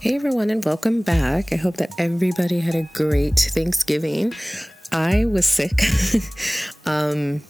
Hey everyone, and welcome back. I hope that everybody had a great Thanksgiving. I was sick. um,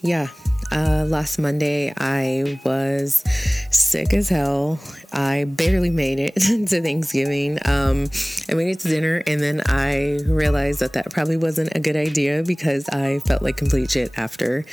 yeah, uh, last Monday I was sick as hell. I barely made it to Thanksgiving. Um, I made it to dinner, and then I realized that that probably wasn't a good idea because I felt like complete shit after.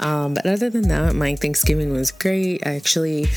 Um, but other than that, my Thanksgiving was great. I actually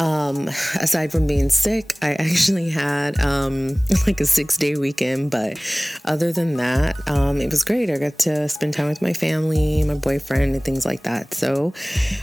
um, aside from being sick, I actually had um, like a six day weekend. But other than that, um, it was great. I got to spend time with my family, my boyfriend, and things like that. So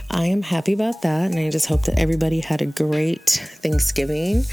I am happy about that. And I just hope that everybody had a great Thanksgiving.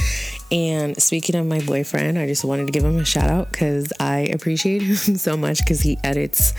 And speaking of my boyfriend, I just wanted to give him a shout out because I appreciate him so much because he edits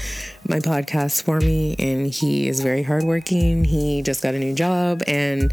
my podcast for me and he is very hardworking. He just got a new job and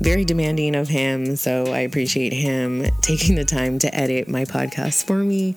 very demanding of him. So I appreciate him taking the time to edit my podcast for me.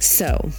So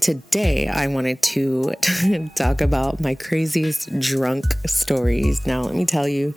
today I wanted to talk about my craziest drunk stories. Now, let me tell you,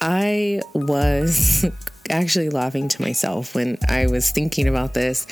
I was actually laughing to myself when I was thinking about this.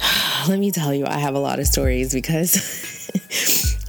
Let me tell you, I have a lot of stories because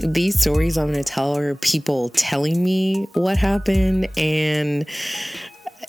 these stories I'm going to tell are people telling me what happened. And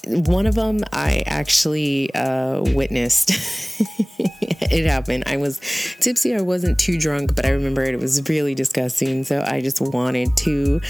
one of them I actually uh, witnessed. it happened. I was tipsy. I wasn't too drunk, but I remember it, it was really disgusting. So I just wanted to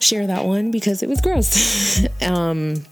share that one because it was gross. um,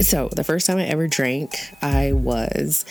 so the first time I ever drank, I was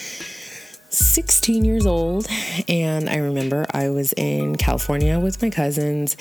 16 years old, and I remember I was in California with my cousins,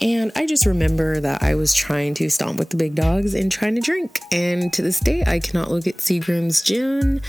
and I just remember that I was trying to stomp with the big dogs and trying to drink. And to this day, I cannot look at Seagram's gin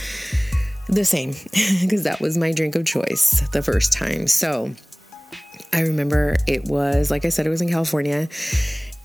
the same because that was my drink of choice the first time. So I remember it was, like I said, it was in California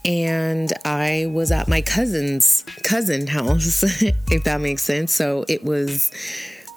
and I was at my cousin's cousin house, if that makes sense. So it was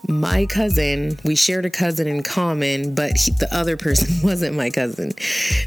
my cousin, we shared a cousin in common, but he, the other person wasn't my cousin.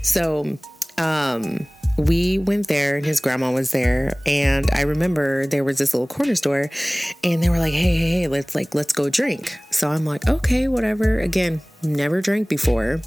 So, um, we went there and his grandma was there. And i remember there was this little corner store and they were like hey hey hey let's like let's go drink. So i'm like okay whatever. Again never drank before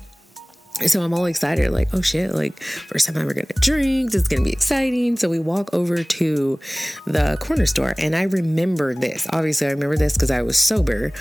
so I'm all excited, like, oh shit, like, first time I'm ever gonna drink, this is gonna be exciting. So we walk over to the corner store, and I remember this. Obviously, I remember this because I was sober.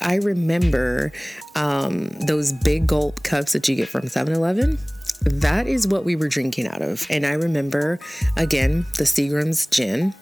I remember um, those big gulp cups that you get from 7 Eleven. That is what we were drinking out of. And I remember, again, the Seagram's gin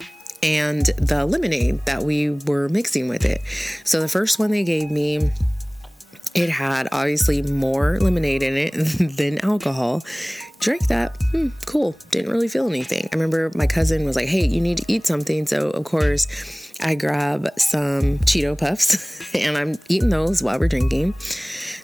and the lemonade that we were mixing with it. So the first one they gave me, it had obviously more lemonade in it than alcohol. Drank that, hmm, cool. Didn't really feel anything. I remember my cousin was like, hey, you need to eat something. So, of course, I grab some Cheeto Puffs and I'm eating those while we're drinking.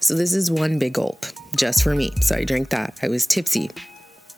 So, this is one big gulp just for me. So, I drank that. I was tipsy.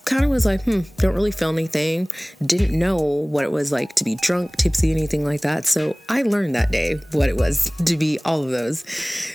Kind of was like, hmm, don't really feel anything. Didn't know what it was like to be drunk, tipsy, anything like that. So, I learned that day what it was to be all of those.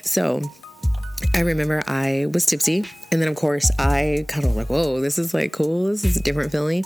So, I remember I was tipsy, and then of course I kind of like, whoa, this is like cool. This is a different feeling.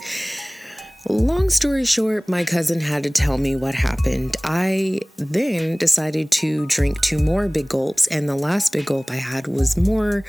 Long story short, my cousin had to tell me what happened. I then decided to drink two more big gulps, and the last big gulp I had was more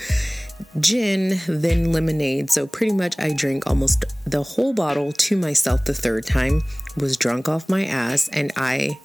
gin than lemonade. So, pretty much, I drank almost the whole bottle to myself the third time, was drunk off my ass, and I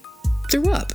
threw up.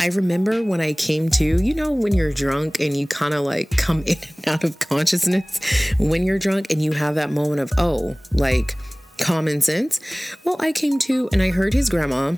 I remember when I came to, you know, when you're drunk and you kind of like come in and out of consciousness when you're drunk and you have that moment of, oh, like common sense. Well, I came to and I heard his grandma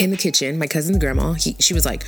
in the kitchen, my cousin's grandma. He, she was like,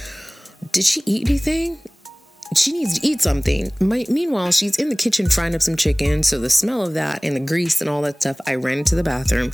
Did she eat anything? She needs to eat something. My, meanwhile, she's in the kitchen frying up some chicken. So the smell of that and the grease and all that stuff, I ran into the bathroom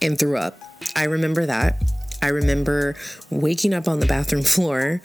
and threw up. I remember that. I remember waking up on the bathroom floor.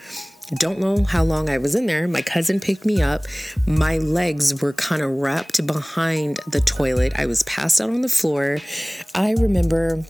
Don't know how long I was in there. My cousin picked me up. My legs were kind of wrapped behind the toilet. I was passed out on the floor. I remember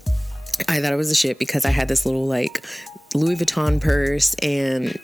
I thought it was a shit because I had this little like Louis Vuitton purse and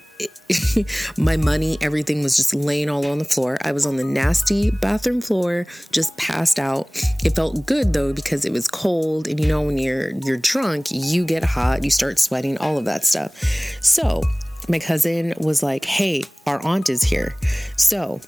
my money, everything was just laying all on the floor. I was on the nasty bathroom floor, just passed out. It felt good though because it was cold, and you know when you're you're drunk, you get hot, you start sweating, all of that stuff. So my cousin was like, "Hey, our aunt is here." So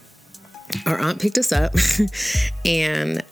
our aunt picked us up, and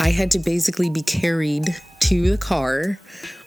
I had to basically be carried to the car.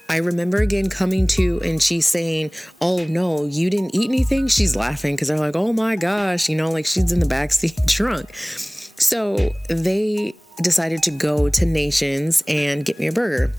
I remember again coming to and she's saying, Oh no, you didn't eat anything? She's laughing because they're like, Oh my gosh, you know, like she's in the backseat drunk. So they decided to go to Nations and get me a burger.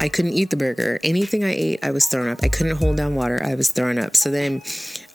I couldn't eat the burger. Anything I ate, I was throwing up. I couldn't hold down water. I was throwing up. So then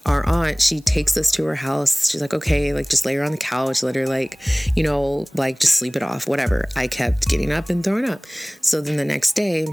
our aunt, she takes us to her house. She's like, okay, like just lay her on the couch, let her like, you know, like just sleep it off, whatever. I kept getting up and throwing up. So then the next day,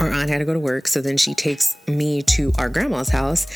our aunt had to go to work. So then she takes me to our grandma's house.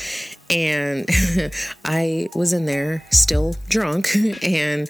And I was in there still drunk. And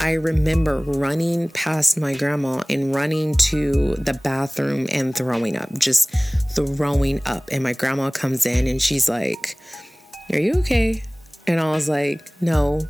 I remember running past my grandma and running to the bathroom and throwing up, just throwing up. And my grandma comes in and she's like, are you okay? And I was like, No.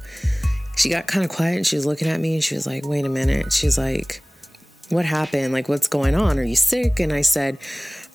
She got kind of quiet and she was looking at me and she was like, Wait a minute. She's like, What happened? Like, what's going on? Are you sick? And I said,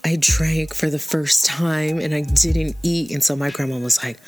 I drank for the first time and I didn't eat. And so my grandma was like,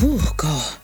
Oh God,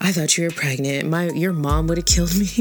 I thought you were pregnant. My your mom would have killed me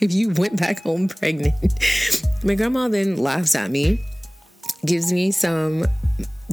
if you went back home pregnant. my grandma then laughs at me, gives me some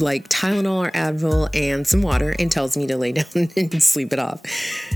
like Tylenol or Advil and some water and tells me to lay down and sleep it off.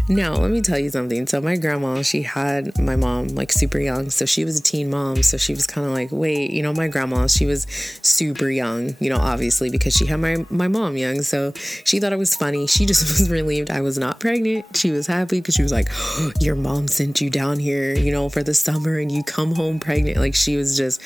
Now, let me tell you something. So, my grandma, she had my mom like super young. So, she was a teen mom. So, she was kind of like, wait, you know, my grandma, she was super young, you know, obviously because she had my, my mom young. So, she thought it was funny. She just was relieved I was not pregnant. She was happy because she was like, oh, your mom sent you down here, you know, for the summer and you come home pregnant. Like, she was just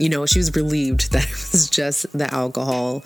you know, she was relieved that it was just the alcohol.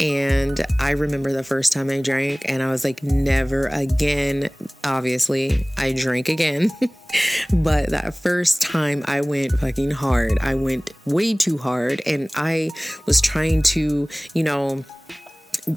And I remember the first time I drank, and I was like, never again. Obviously, I drank again. but that first time I went fucking hard. I went way too hard, and I was trying to, you know,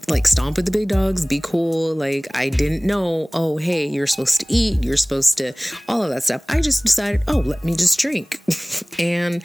like stomp with the big dogs, be cool. Like I didn't know, oh, hey, you're supposed to eat, you're supposed to, all of that stuff. I just decided, oh, let me just drink. and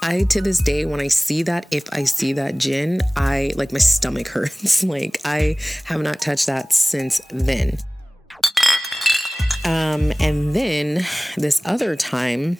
I to this day when I see that if I see that gin, I like my stomach hurts. like I have not touched that since then. Um and then this other time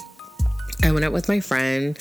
I went out with my friend,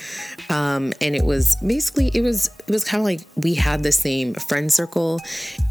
um, and it was basically it was it was kind of like we had the same friend circle,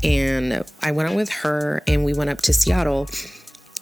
and I went out with her, and we went up to Seattle,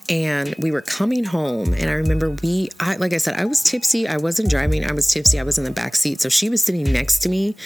and we were coming home and i remember we i like i said i was tipsy. I wasn't driving. I was tipsy. I was in the back seat. So she was sitting next to me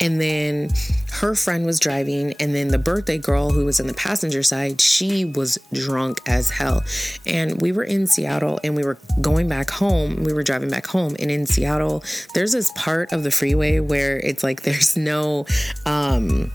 and then her friend was driving and then the birthday girl who was in the passenger side she was drunk as hell. And we were in seattle and we were going back home. We were driving back home and in seattle there's this part of the freeway where it's like there's no um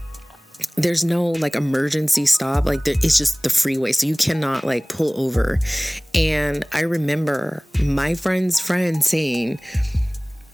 there's no like emergency stop. Like there, it's just the freeway so you cannot like pull over. And i remember my friend's friend saying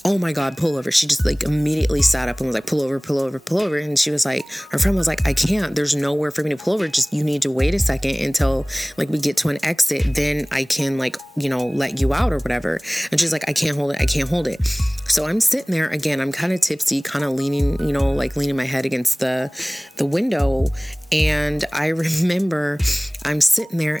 oh my god pull over. She just like immediately sat up and was like pull over pull over pull over. And she was like her friend was like i can't. There's nowhere for me to pull over. Just you need to wait a second until like we get to an exit. Then i can like you know let you out or whatever. And she's like i can't hold it. I can't hold it. So i'm sitting there again. I'm kind of tipsy kind of leaning you know like leaning my head against the the window and I remember I'm sitting there,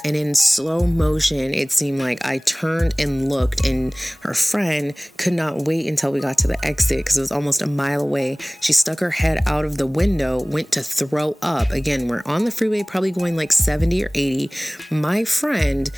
and in slow motion, it seemed like I turned and looked, and her friend could not wait until we got to the exit because it was almost a mile away. She stuck her head out of the window, went to throw up. Again, we're on the freeway, probably going like 70 or 80. My friend,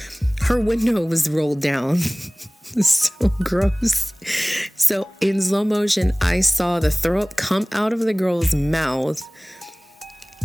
her window was rolled down. so gross. So in slow motion, I saw the throw up come out of the girl's mouth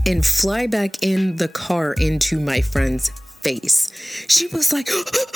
and fly back in the car into my friend's face. She was like,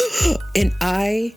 and I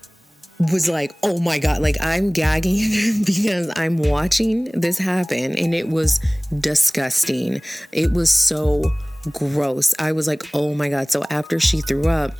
was like, oh my God, like I'm gagging because I'm watching this happen and it was disgusting. It was so gross. I was like, oh my God. So after she threw up,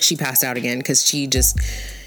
she passed out again because she just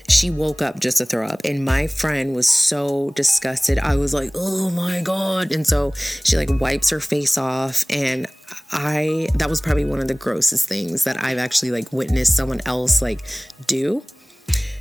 she woke up just to throw up. And my friend was so disgusted. I was like, oh my God. And so she like wipes her face off. And I, that was probably one of the grossest things that I've actually like witnessed someone else like do.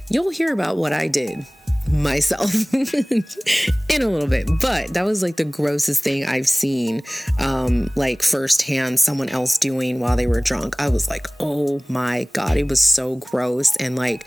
You'll hear about what I did myself in a little bit. But that was like the grossest thing i've seen um like firsthand someone else doing while they were drunk. I was like oh my god it was so gross. And like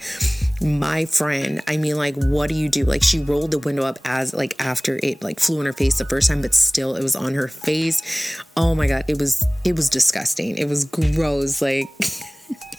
my friend i mean like what do you do? Like she rolled the window up as like after it like flew in her face the first time but still it was on her face. Oh my god it was it was disgusting. It was gross. Like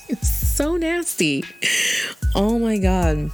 it was so nasty. Oh my god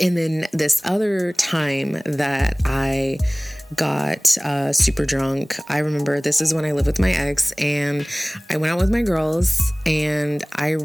and then this other time that I got uh, super drunk, I remember this is when I lived with my ex, and I went out with my girls, and I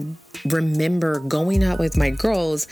remember going out with my girls.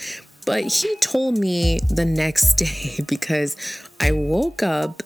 But he told me the next day because I woke up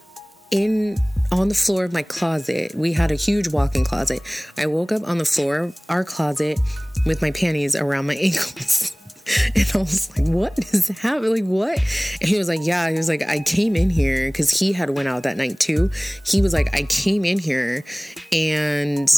in on the floor of my closet. We had a huge walk-in closet. I woke up on the floor of our closet with my panties around my ankles. And I was like, what is happening? Like, what? And he was like, yeah. He was like, I came in here because he had went out that night too. He was like, I came in here and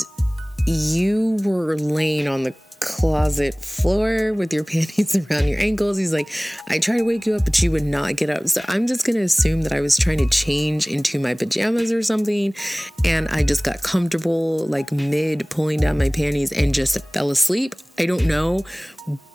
you were laying on the closet floor with your panties around your ankles. He's like, I tried to wake you up, but you would not get up. So I'm just going to assume that I was trying to change into my pajamas or something. And I just got comfortable, like mid pulling down my panties and just fell asleep. I don't know,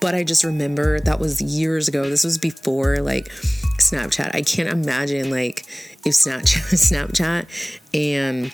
but I just remember that was years ago. This was before like Snapchat. I can't imagine like if Snapchat, Snapchat and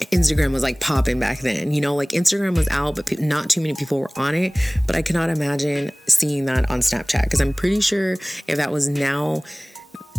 Instagram was like popping back then. You know, like Instagram was out, but pe- not too many people were on it. But I cannot imagine seeing that on Snapchat because I'm pretty sure if that was now,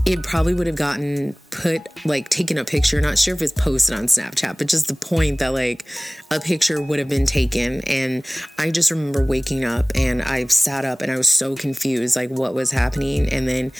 it probably would have gotten put like taken a picture. Not sure if it's posted on Snapchat, but just the point that like a picture would have been taken. And I just remember waking up and I sat up and I was so confused, like what was happening. And then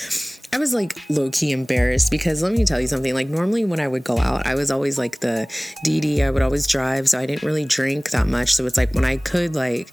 I was like low key embarrassed because let me tell you something. Like, normally when I would go out, I was always like the DD, I would always drive. So I didn't really drink that much. So it's like when I could, like,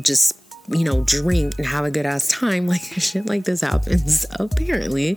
just you know, drink and have a good ass time, like shit like this happens apparently.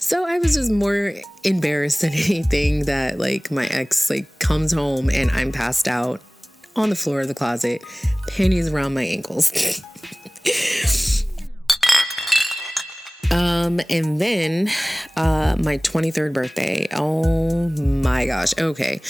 So I was just more embarrassed than anything that like my ex like comes home and I'm passed out on the floor of the closet, panties around my ankles. Um, and then uh, my 23rd birthday. Oh my gosh. Okay.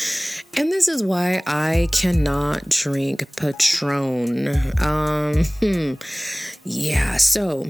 And this is why I cannot drink Patron. Um, hmm. Yeah. So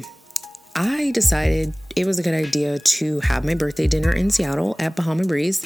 I decided it was a good idea to have my birthday dinner in Seattle at Bahama Breeze.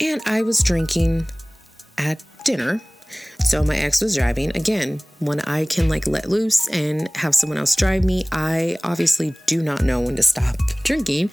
And I was drinking at dinner so my ex was driving. Again, when I can like let loose and have someone else drive me, I obviously do not know when to stop drinking.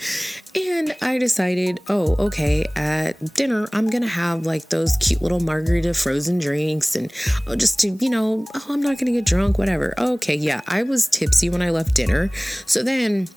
And I decided, oh, okay, at dinner, I'm gonna have like those cute little margarita frozen drinks and oh, just to, you know, oh, I'm not gonna get drunk, whatever. Okay, yeah, I was tipsy when I left dinner. So then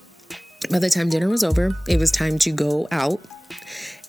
by the time dinner was over, it was time to go out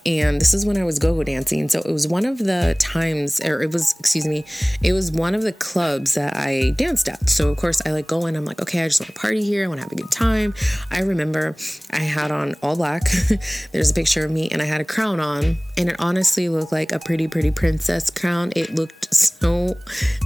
and this is when I was go-go dancing. So it was one of the times, or it was, excuse me, it was one of the clubs that I danced at. So of course I like go in. I'm like, okay, I just want to party here. I want to have a good time. I remember I had on all black. There's a picture of me, and I had a crown on, and it honestly looked like a pretty, pretty princess crown. It looked so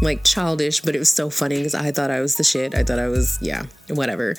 like childish, but it was so funny because I thought I was the shit. I thought I was, yeah, whatever.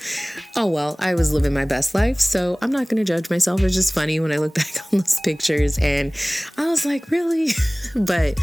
Oh well, I was living my best life, so I'm not gonna judge myself. It's just funny when I look back on those pictures and I was like, really? but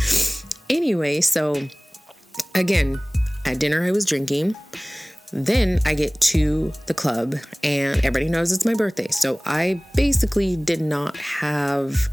anyway, so again, at dinner I was drinking. Then I get to the club and everybody knows it's my birthday. So I basically did not have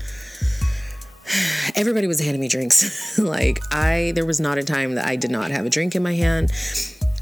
everybody was handing me drinks. like I there was not a time that I did not have a drink in my hand.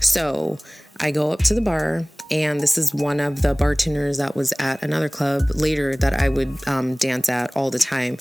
So I go up to the bar and this is one of the bartenders that was at another club later that I would um, dance at all the time.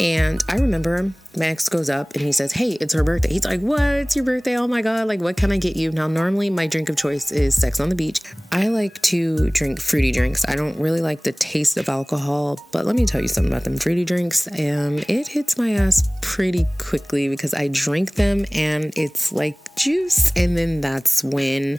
And I remember Max goes up and he says, Hey, it's her birthday. He's like, What? It's your birthday. Oh my God. Like, what can I get you? Now, normally my drink of choice is sex on the beach. I like to drink fruity drinks. I don't really like the taste of alcohol, but let me tell you something about them fruity drinks. Um, it hits my ass pretty quickly because I drink them and it's like juice. And then that's when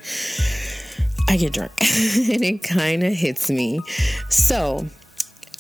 I get drunk and it kind of hits me. So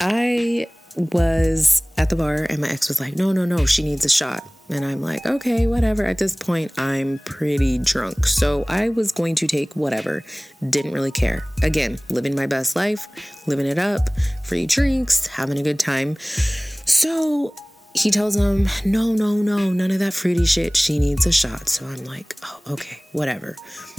I was at the bar and my ex was like, no, no, no, she needs a shot. And I'm like, okay, whatever. At this point, I'm pretty drunk. So I was going to take whatever. Didn't really care. Again, living my best life, living it up, free drinks, having a good time. So he tells him, no, no, no, none of that fruity shit. She needs a shot. So I'm like, oh, okay, whatever.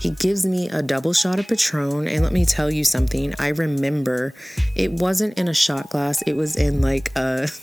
He gives me a double shot of Patron. And let me tell you something. I remember it wasn't in a shot glass, it was in like a.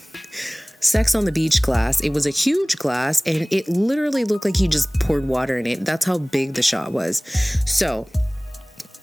Sex on the Beach glass. It was a huge glass and it literally looked like he just poured water in it. That's how big the shot was. So,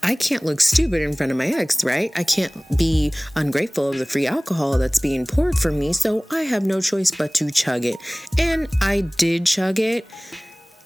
I can't look stupid in front of my ex, right? I can't be ungrateful of the free alcohol that's being poured for me, so I have no choice but to chug it. And I did chug it,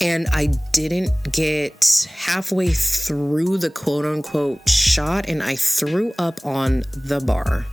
and I didn't get halfway through the quote unquote shot, and I threw up on the bar.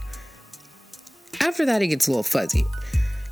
After that, it gets a little fuzzy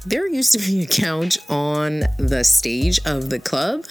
there used to be a couch on the stage of the club.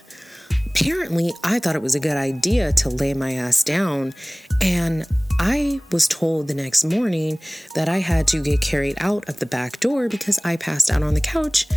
Apparently, I thought it was a good idea to lay my ass down, and I was told the next morning that I had to get carried out of the back door because I passed out on the couch.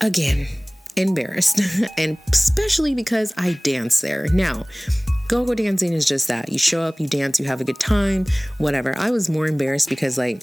Again, embarrassed, and especially because I dance there. Now, go go dancing is just that. You show up, you dance, you have a good time, whatever. I was more embarrassed because, like,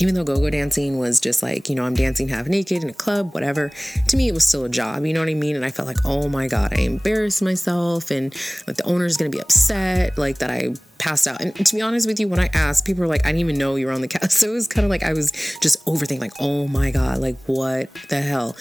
even though go-go dancing was just like you know i'm dancing half naked in a club whatever to me it was still a job you know what i mean? And i felt like oh my god i embarrassed myself and like the owner's gonna be upset like that i passed out. And to be honest with you when i asked people were like i didn't even know you were on the cast. So it was kind of like i was just overthinking like oh my god like what the hell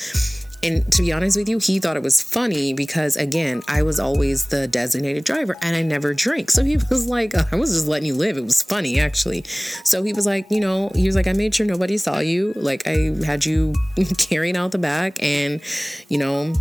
and to be honest with you, he thought it was funny because, again, I was always the designated driver and I never drink. So he was like, I was just letting you live. It was funny, actually. So he was like, you know, he was like, I made sure nobody saw you. Like, I had you carrying out the back and, you know,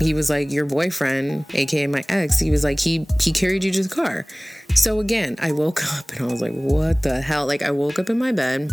he was like your boyfriend aka my ex he was like he he carried you to the car so again i woke up and i was like what the hell like i woke up in my bed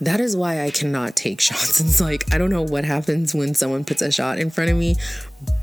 that is why I cannot take shots. It's like, I don't know what happens when someone puts a shot in front of me,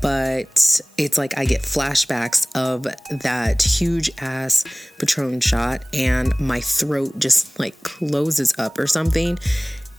but it's like I get flashbacks of that huge ass Patron shot and my throat just like closes up or something.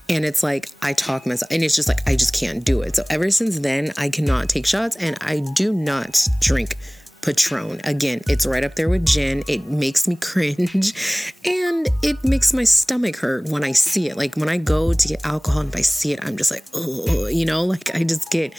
And it's like I talk myself, and it's just like I just can't do it. So ever since then, I cannot take shots and I do not drink Patron. Again, it's right up there with gin. It makes me cringe and it makes my stomach hurt when I see it. Like when I go to get alcohol and if I see it, I'm just like, oh, you know, like I just get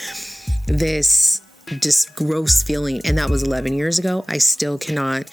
this just gross feeling. And that was 11 years ago. I still cannot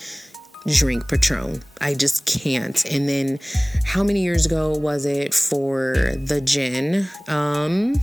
drink Patron. I just can't. And then how many years ago was it for the gin? Um,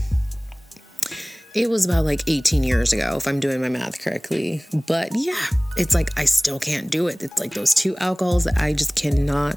it was about like 18 years ago, if I'm doing my math correctly. But yeah, it's like I still can't do it. It's like those two alcohols that I just cannot,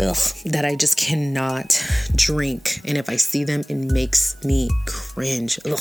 ugh, that I just cannot drink. And if I see them, it makes me cringe. Ugh.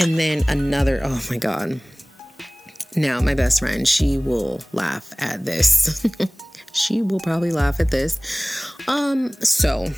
And then another, oh my God. Now, my best friend, she will laugh at this. she will probably laugh at this. Um, so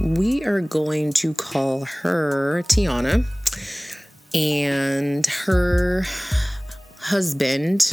we are going to call her Tiana and her husband.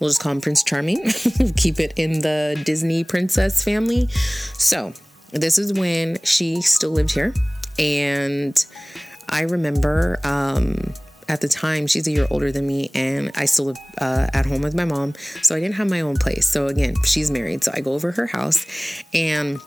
We'll just call him Prince Charming. Keep it in the Disney princess family. So, this is when she still lived here. And I remember um, at the time, she's a year older than me, and I still live uh, at home with my mom. So, I didn't have my own place. So, again, she's married. So, I go over her house and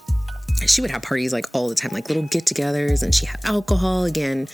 she would have parties like all the time, like little get togethers, and she had alcohol. Again,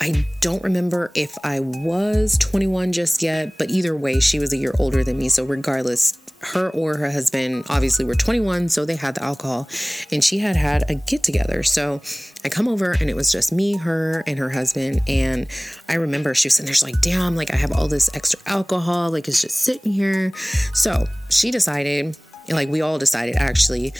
I don't remember if I was 21 just yet, but either way, she was a year older than me. So, regardless, her or her husband obviously were 21, so they had the alcohol, and she had had a get together. So, I come over and it was just me, her, and her husband. And I remember she was sitting there, she's like, damn, like I have all this extra alcohol, like it's just sitting here. So, she decided like we all decided actually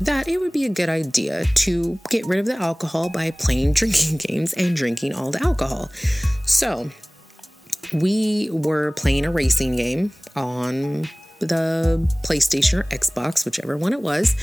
that it would be a good idea to get rid of the alcohol by playing drinking games and drinking all the alcohol. So we were playing a racing game on the PlayStation or Xbox, whichever one it was.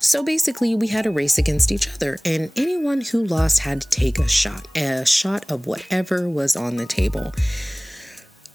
So basically, we had a race against each other, and anyone who lost had to take a shot, a shot of whatever was on the table.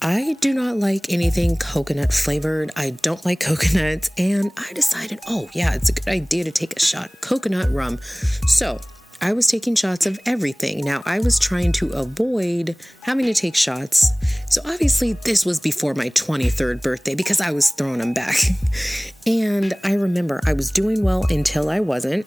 I do not like anything coconut flavored. I don't like coconuts. And I decided, oh, yeah, it's a good idea to take a shot. Coconut rum. So I was taking shots of everything. Now, I was trying to avoid having to take shots. So, obviously, this was before my 23rd birthday because I was throwing them back. and I remember I was doing well until I wasn't.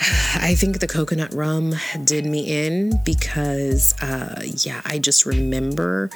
I think the coconut rum did me in because, uh, yeah, I just remember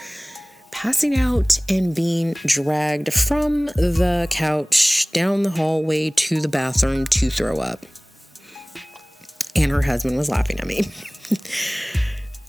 passing out and being dragged from the couch down the hallway to the bathroom to throw up and her husband was laughing at me.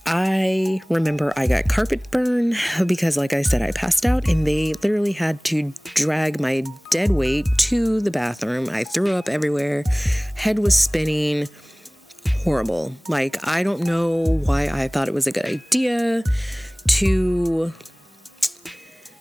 I remember I got carpet burn because, like I said, I passed out and they literally had to drag my dead weight to the bathroom. I threw up everywhere, head was spinning. Horrible. Like, I don't know why I thought it was a good idea to.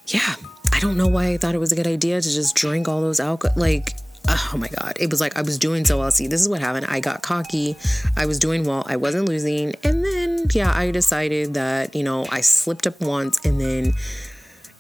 Yeah, I don't know why I thought it was a good idea to just drink all those alcohol. Like, oh my god it was like i was doing so well see this is what happened i got cocky i was doing well i wasn't losing and then yeah i decided that you know i slipped up once and then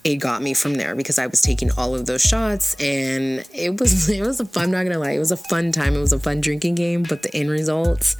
it got me from there because i was taking all of those shots and it was it was a fun i'm not gonna lie it was a fun time it was a fun drinking game but the end results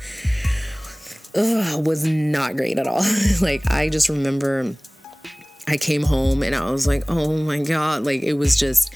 ugh, was not great at all like i just remember i came home and i was like oh my god like it was just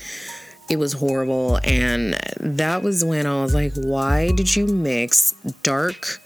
it was horrible. And that was when I was like, why did you mix dark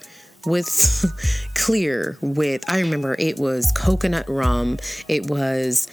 with clear with I remember it was coconut rum. It was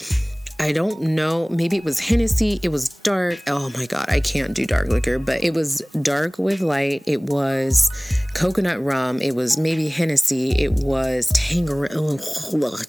I don't know, maybe it was Hennessy, it was dark. Oh my god, I can't do dark liquor, but it was dark with light. It was coconut rum, it was maybe Hennessy, it was Tanqueray, oh,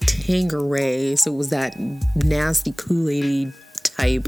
Tanqueray. So it was that nasty Kool-Aid type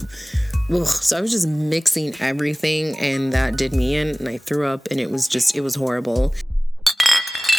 ugh, so I was just mixing everything, and that did me in, and I threw up, and it was just, it was horrible.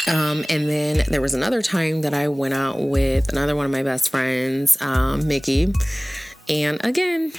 Um, and then there was another time that I went out with another one of my best friends, um, Mickey. And again,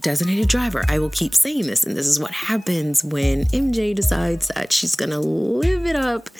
designated driver. I will keep saying this, and this is what happens when MJ decides that she's gonna live it up.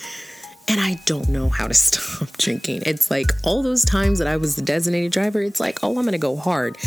And I don't know how to stop drinking. It's like all those times that I was the designated driver, it's like, oh, I'm gonna go hard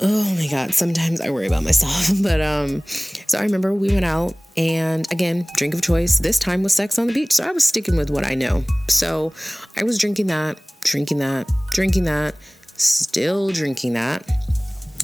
oh my god sometimes i worry about myself but um so i remember we went out and again drink of choice this time was sex on the beach so i was sticking with what i know so i was drinking that drinking that drinking that still drinking that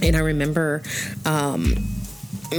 and i remember um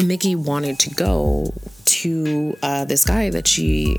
mickey wanted to go to uh, this guy that she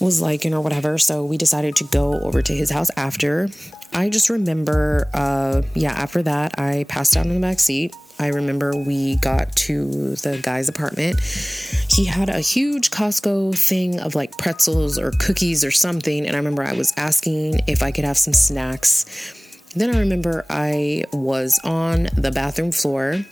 was like, you know, whatever. So we decided to go over to his house after. I just remember, uh, yeah, after that, I passed out in the back seat. I remember we got to the guy's apartment. He had a huge Costco thing of like pretzels or cookies or something. And I remember I was asking if I could have some snacks. Then I remember I was on the bathroom floor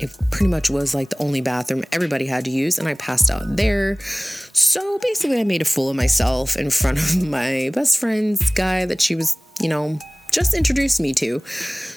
it pretty much was like the only bathroom everybody had to use, and I passed out there. So basically, I made a fool of myself in front of my best friend's guy that she was, you know, just introduced me to.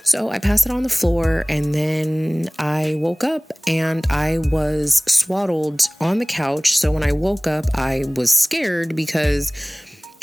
So I passed it on the floor, and then I woke up and I was swaddled on the couch. So when I woke up, I was scared because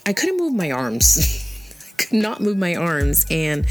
I couldn't move my arms. I could not move my arms. And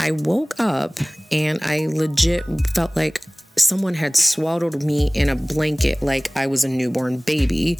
I woke up and I legit felt like someone had swaddled me in a blanket like I was a newborn baby.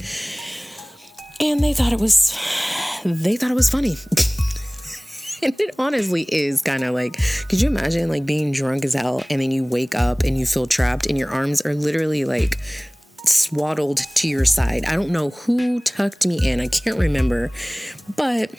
And they thought it was they thought it was funny. and it honestly is kind of like could you imagine like being drunk as hell and then you wake up and you feel trapped and your arms are literally like swaddled to your side. I don't know who tucked me in. I can't remember. But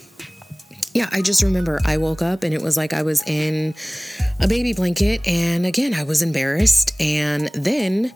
yeah, I just remember I woke up and it was like I was in a baby blanket. And again, I was embarrassed. And then,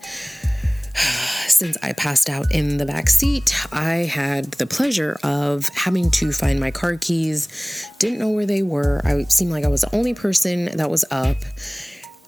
since I passed out in the back seat, I had the pleasure of having to find my car keys. Didn't know where they were. I seemed like I was the only person that was up.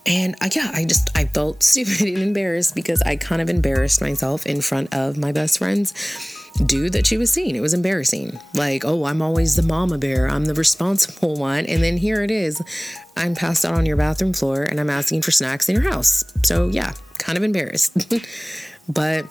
And uh, yeah, I just I felt stupid and embarrassed because I kind of embarrassed myself in front of my best friends dude that she was seeing. It was embarrassing. Like, oh, I'm always the mama bear. I'm the responsible one. And then here it is. I'm passed out on your bathroom floor and I'm asking for snacks in your house. So, yeah, kind of embarrassed. but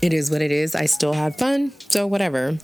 it is what it is. I still had fun. So, whatever.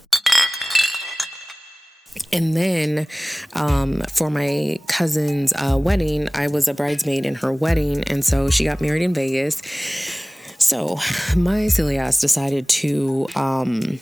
And then um, for my cousin's uh, wedding, I was a bridesmaid in her wedding. And so she got married in Vegas. So my silly ass decided to. Um,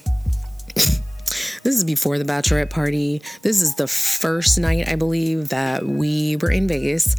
this is before the bachelorette party. This is the first night, I believe, that we were in Vegas.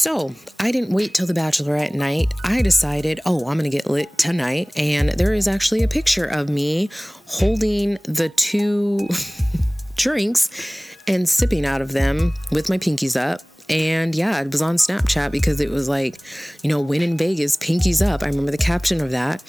So I didn't wait till the bachelorette night. I decided, oh, I'm going to get lit tonight. And there is actually a picture of me holding the two drinks and sipping out of them with my pinkies up. And yeah, it was on Snapchat because it was like, you know, when in Vegas, pinkies up. I remember the caption of that.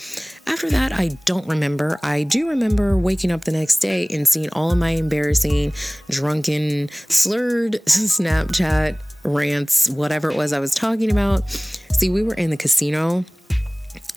After that, I don't remember. I do remember waking up the next day and seeing all of my embarrassing, drunken, slurred Snapchat rants, whatever it was I was talking about. See, we were in the casino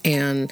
and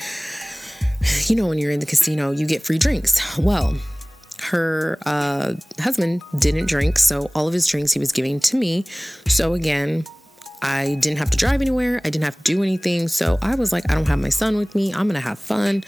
you know, when you're in the casino, you get free drinks. Well, her uh, husband didn't drink, so all of his drinks he was giving to me. So again, I didn't have to drive anywhere. I didn't have to do anything. So I was like, I don't have my son with me. I'm going to have fun.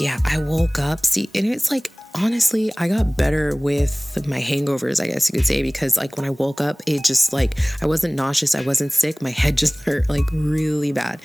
Yeah, I woke up. See, and it's like, honestly, I got better with my hangovers, I guess you could say, because like when I woke up, it just like, I wasn't nauseous. I wasn't sick. My head just hurt like really bad.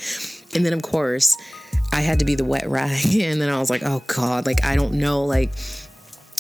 And then, of course, I had to be the wet rag. And then I was like, oh God, like, I don't know. Like,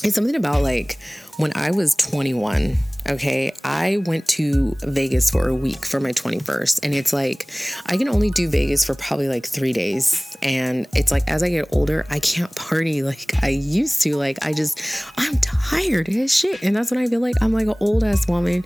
it's something about like when I was 21, okay, I went to Vegas for a week for my 21st. And it's like, I can only do Vegas for probably like three days. And it's like, as I get older, I can't party like I used to. Like, I just, I'm tired as shit. And that's when I feel like I'm like an old ass woman.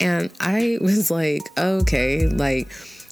And I was like, okay, like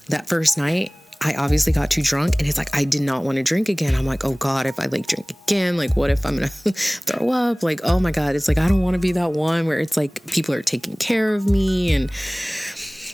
that first night, I obviously got too drunk and it's like I did not want to drink again. I'm like, oh God, if I like drink again, like what if I'm gonna throw up? Like, oh my God, it's like I don't want to be that one where it's like people are taking care of me and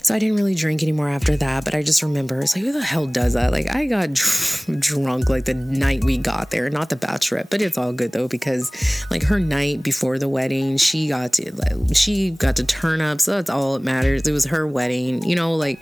so I didn't really drink anymore after that, but I just remember it's like, who the hell does that? Like, I got dr- drunk like the night we got there, not the bachelorette, but it's all good though because like her night before the wedding, she got to like she got to turn up, so that's all that matters. It was her wedding, you know, like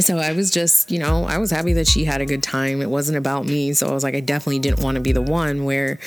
so I was just, you know, I was happy that she had a good time. It wasn't about me. So I was like, I definitely didn't want to be the one where,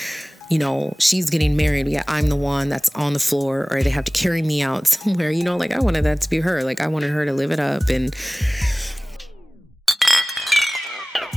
you know, she's getting married. Yeah, I'm the one that's on the floor, or they have to carry me out somewhere. You know, like I wanted that to be her. Like I wanted her to live it up. And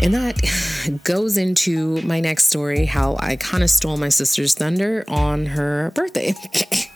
and that goes into my next story how I kind of stole my sister's thunder on her birthday.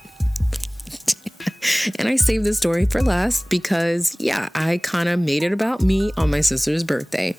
And I saved this story for last because, yeah, I kind of made it about me on my sister's birthday.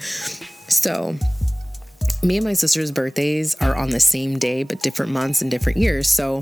So, me and my sister's birthdays are on the same day, but different months and different years. So,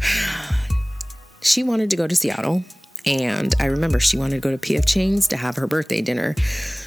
she wanted to go to Seattle. And I remember she wanted to go to PF Chang's to have her birthday dinner.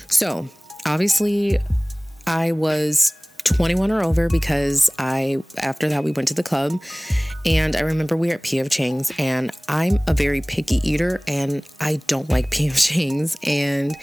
So, obviously, I was 21 or over because I, after that, we went to the club. And I remember we were at P.F. Chang's, and I'm a very picky eater, and I don't like P.F. Chang's. And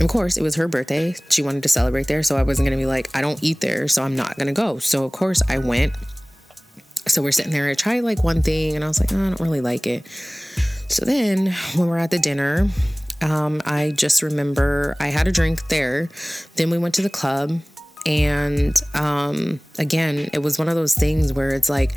of course, it was her birthday. She wanted to celebrate there. So I wasn't to be like, I don't eat there, so I'm not to go. So, of course, I went. So we're sitting there. I tried like one thing, and I was like, oh, I don't really like it. So then when we're at the dinner, um, I just remember I had a drink there. Then we went to the club. And um, again, it was one of those things where it's like,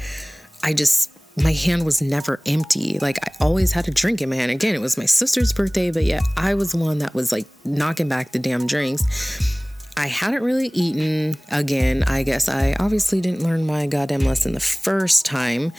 I just, my hand was never empty. Like I always had a drink in my hand. Again, it was my sister's birthday, but yet I was the one that was like knocking back the damn drinks. I hadn't really eaten again. I guess I obviously didn't learn my goddamn lesson the first time.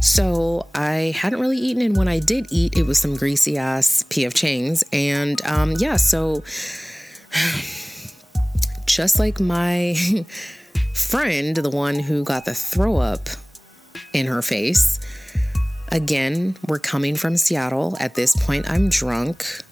So I hadn't really eaten. And when I did eat, it was some greasy ass PF Chang's. And um, yeah, so just like my friend, the one who got the throw up in her face. Again, we're coming from Seattle. At this point, I'm drunk.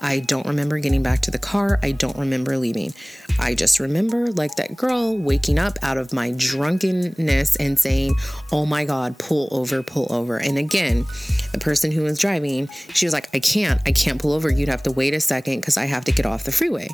I don't remember getting back to the car. I don't remember leaving. I just remember, like that girl, waking up out of my drunkenness and saying, Oh my God, pull over, pull over. And again, the person who was driving, she was like, I can't, I can't pull over. You'd have to wait a second because I have to get off the freeway.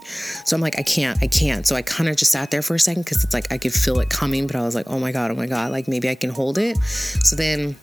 So I'm like, I can't, I can't. So I kind of just sat there for a second because it's like I could feel it coming, but I was like, Oh my God, oh my God, like maybe I can hold it. So then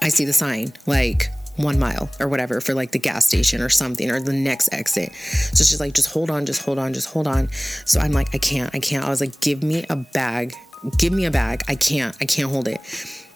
I see the sign, like, one mile or whatever for like the gas station or something or the next exit. So she's like, just hold on, just hold on, just hold on. So I'm like, I can't, I can't. I was like, give me a bag, give me a bag. I can't, I can't hold it.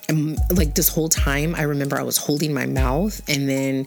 And like this whole time, I remember I was holding my mouth and then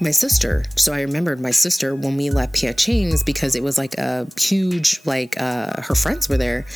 my sister. So I remembered my sister when we left P.F. Chang's because it was like a huge, like uh, her friends were there.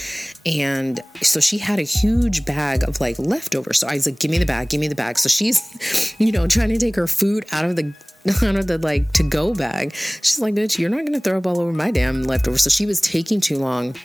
And so she had a huge bag of like leftovers. So I was like, give me the bag, give me the bag. So she's, you know, trying to take her food out of the out of the like to go bag. She's like, bitch, you're not gonna throw up all over my damn leftovers. So she was taking too long.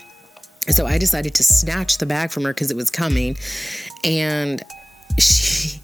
So I decided to snatch the bag from her because it was coming. And she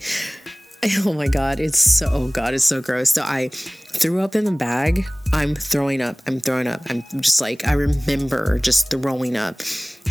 oh my god it's so oh god it's so gross. So i threw up in the bag. I'm throwing up i'm throwing up. I'm just like i remember just throwing up.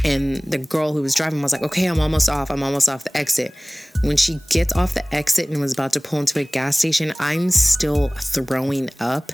And the girl who was driving was like okay i'm almost off i'm almost off the exit. When she gets off the exit and was about to pull into a gas station i'm still throwing up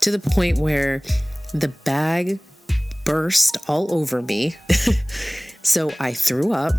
to the point where the bag burst all over me. So i threw up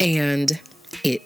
and it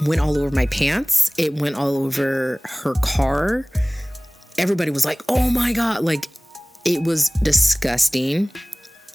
went all over my pants. It went all over her car. Everybody was like, oh my God. Like, it was disgusting.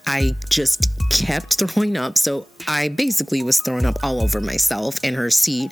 I just kept throwing up. So I basically was throwing up all over myself and her seat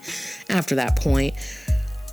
after that point.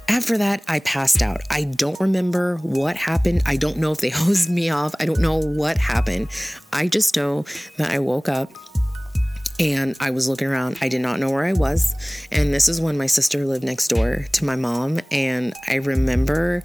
After that, I passed out. I don't remember what happened. I don't know if they hosed me off. I don't know what happened. I just know that I woke up and I was looking around. I did not know where I was. And this is when my sister lived next door to my mom. And I remember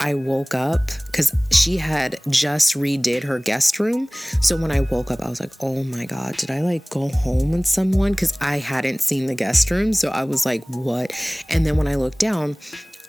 I woke up because she had just redid her guest room. So when I woke up, I was like, oh my God, did I like go home with someone? Because I hadn't seen the guest room. So I was like, what? And then when I looked down,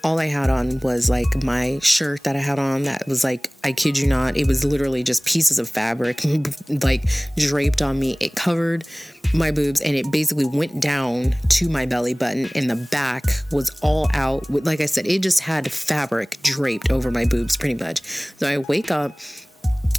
all I had on was like my shirt that I had on that was like, I kid you not, it was literally just pieces of fabric like draped on me. It covered my boobs and it basically went down to my belly button and the back was all out. Like I said, it just had fabric draped over my boobs pretty much. So I wake up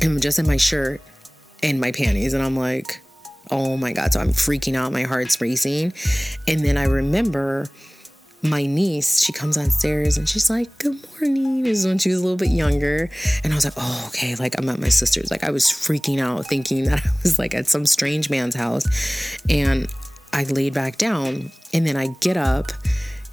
and I'm just in my shirt and my panties and I'm like, oh my God. So I'm freaking out. My heart's racing. And then I remember my niece, she comes downstairs and she's like, Good morning. This is when she was a little bit younger. And I was like, Oh, okay. Like, I'm at my sister's. Like, I was freaking out thinking that I was like at some strange man's house. And I laid back down and then I get up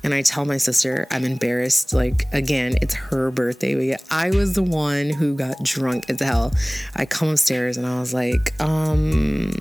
and I tell my sister I'm embarrassed. Like, again, it's her birthday. But I was the one who got drunk as hell. I come upstairs and I was like, um,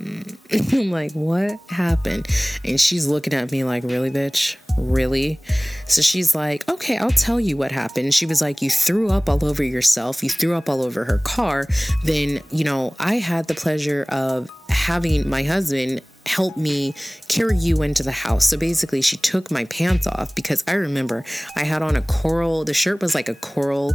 I'm like, what happened? And she's looking at me like, really, bitch? Really? So she's like, okay, I'll tell you what happened. She was like, you threw up all over yourself. You threw up all over her car. Then, you know, I had the pleasure of having my husband help me carry you into the house. So basically, she took my pants off because I remember I had on a coral, the shirt was like a coral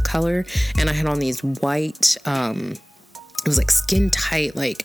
color, and I had on these white, um, it was like skin tight, like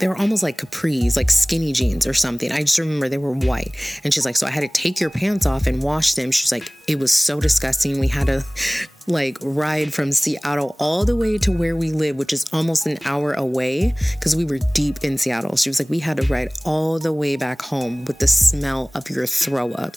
they were almost like capris, like skinny jeans or something. I just remember they were white. And she's like, So I had to take your pants off and wash them. She's like, It was so disgusting. We had to like ride from Seattle all the way to where we live, which is almost an hour away because we were deep in Seattle. She was like, We had to ride all the way back home with the smell of your throw up.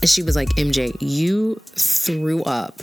And she was like, MJ, you threw up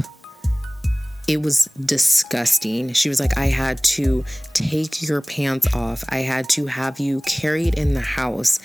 it was disgusting. She was like, I had to take your pants off. I had to have you carried in the house.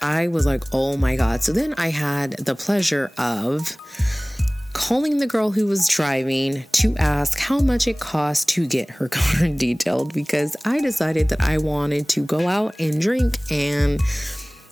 I was like, oh my God. So then I had the pleasure of calling the girl who was driving to ask how much it cost to get her car detailed because I decided that I wanted to go out and drink and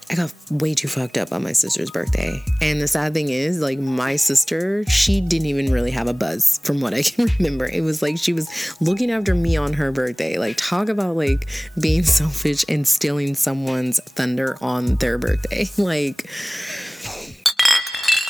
I got way too fucked up on my sister's birthday. And the sad thing is, like, my sister, she didn't even really have a buzz from what I can remember. It was like she was looking after me on her birthday. Like, talk about like being selfish and stealing someone's thunder on their birthday. Like,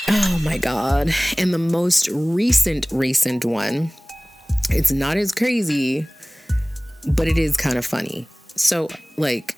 Oh my God. And the most recent, recent one, it's not as crazy, but it is kind of funny. So, like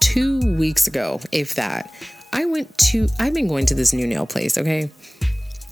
two weeks ago, if that, I went to, I've been going to this new nail place, okay?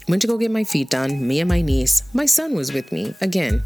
Went to go get my feet done, me and my niece. My son was with me. Again,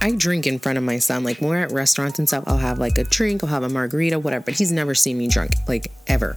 I drink in front of my son. Like when we're at restaurants and stuff, I'll have like a drink, I'll have a margarita, whatever. But he's never seen me drunk, like ever.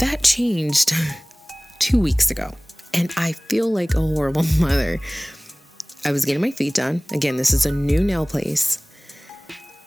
That changed two weeks ago. And I feel like a horrible mother. I was getting my feet done. Again, this is a new nail place.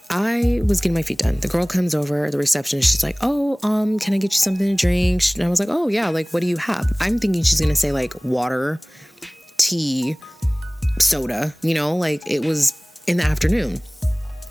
I was getting my feet done. The girl comes over, the receptionist, she's like, Oh, um, can I get you something to drink? And I was like, Oh, yeah, like, what do you have? I'm thinking she's gonna say, like, water, tea, soda, you know, like it was in the afternoon.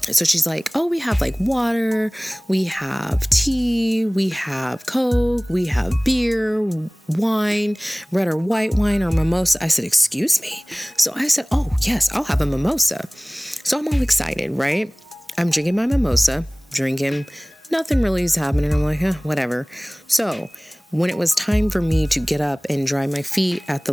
So she's like, Oh, we have like water, we have tea, we have Coke, we have beer, wine, red or white wine, or mimosa. I said, Excuse me. So I said, Oh, yes, I'll have a mimosa. So I'm all excited, right? I'm drinking my mimosa, drinking, nothing really is happening. I'm like, eh, whatever. So when it was time for me to get up and dry my feet at the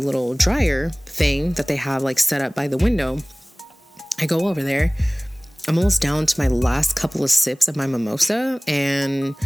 little dryer thing that they have like set up by the window, I go over there. I'm almost down to my last couple of sips of my mimosa and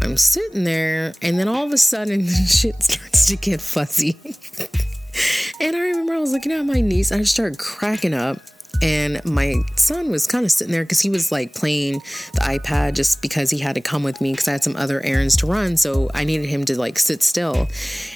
I'm sitting there and then all of a sudden shit starts to get fuzzy. and I remember I was looking at my niece I started cracking up and my son was kind of sitting there because he was like playing the iPad just because he had to come with me because I had some other errands to run. So I needed him to like sit still.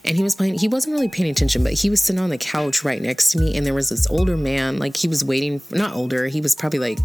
And he was playing, he wasn't really paying attention, but he was sitting on the couch right next to me. And there was this older man, like he was waiting, not older, he was probably like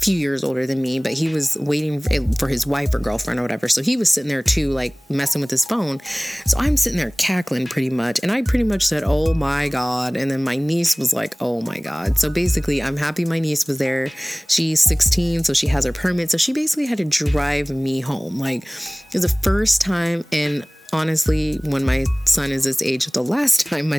few years older than me, but he was waiting for his wife or girlfriend or whatever. So he was sitting there too, like messing with his phone. So I'm sitting there cackling pretty much. And I pretty much said, Oh my God. And then my niece was like, Oh my God. So basically, I'm happy my niece was there. She's 16, so she has her permit. So she basically had to drive me home. Like, it was the first time in honestly, when my son is this age, the last time my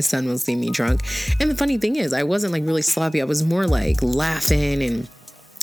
son will see me drunk. And the funny thing is, I wasn't like really sloppy. I was more like laughing and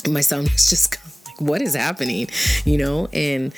my son was just like, what is happening? You know, and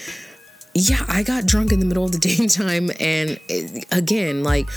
yeah, I got drunk in the middle of the daytime. And it, again, like,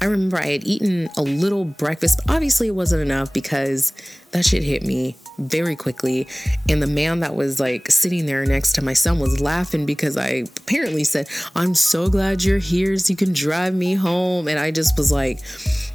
I remember I had eaten a little breakfast, but obviously it wasn't enough because that shit hit me very quickly. And the man that was like sitting there next to my son was laughing because I apparently said, I'm so glad you're here so you can drive me home. And I just was like,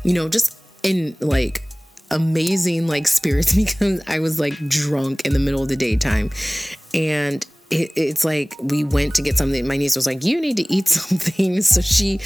you know, just in like amazing like spirits because I was like drunk in the middle of the daytime. And it, it's like we went to get something. My niece was like, "You need to eat something." So she,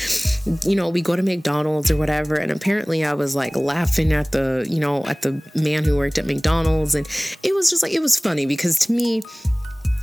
you know, we go to McDonald's or whatever, and apparently I was like laughing at the, you know, at the man who worked at McDonald's, and it was just like it was funny because to me,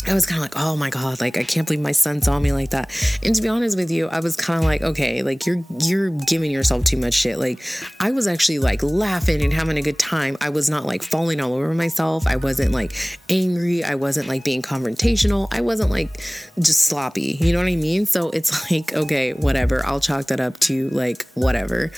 I was kind of like, oh my god, like I can't believe my son saw me like that. And to be honest with you, I was kind of like, okay, like you're you're giving yourself too much shit. Like I was actually like laughing and having a good time. I was not like falling all over myself. I wasn't like angry. I wasn't like being confrontational. I wasn't like just sloppy. You know what I mean? So it's like, okay, whatever. I'll chalk that up to like whatever.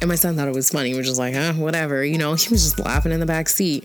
And my son thought it was funny. Was just like, huh, whatever. You know, he was just laughing in the back seat.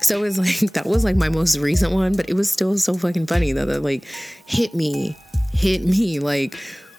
So it was like that was like my most recent one, but it was still so fucking funny that that like hit me, hit me like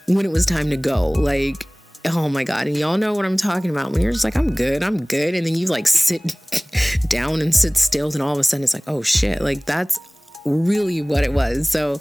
when it was time to go. Like, oh my god. And y'all know what I'm talking about. When you're just like, I'm good, I'm good. And then you like sit down and sit still, and all of a sudden it's like, oh shit. Like that's really what it was. So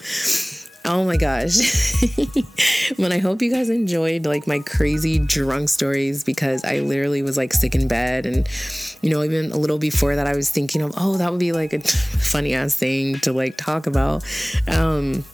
Oh my gosh. but I hope you guys enjoyed like my crazy drunk stories because I literally was like sick in bed and you know, even a little before that I was thinking of, oh, that would be like a funny ass thing to like talk about. Um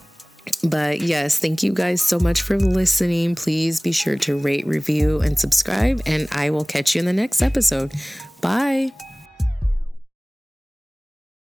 but yes, thank you guys so much for listening. Please be sure to rate, review, and subscribe, and I will catch you in the next episode. Bye.